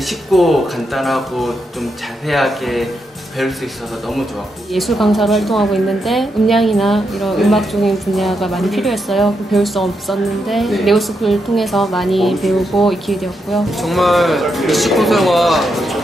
쉽고 간단하고 좀 자세하게 배울 수 있어서 너무 좋았고 예술 강사로 활동하고 있는데 음량이나 이런 음악적인 분야가 많이 필요했어요. 배울 수 없었는데 네오스쿨 통해서 많이 배우고 익히게 되었고요. 정말 콘서트와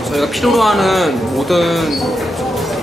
저희가 필요로 하는 모든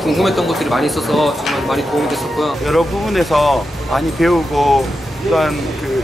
궁금했던 것들이 많이 있어서 정말 많이 도움이 됐었고요. 여러 부분에서 많이 배우고 또한 그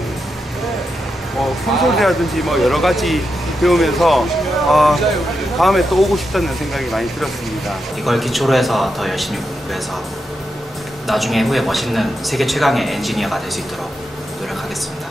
뭐, 콘솔이라든지 뭐 여러 가지 배우면서 아, 다음에 또 오고 싶다는 생각이 많이 들었습니다. 이걸 기초로 해서 더 열심히 공부해서 나중에 후에 멋있는 세계 최강의 엔지니어가 될 수 있도록 노력하겠습니다.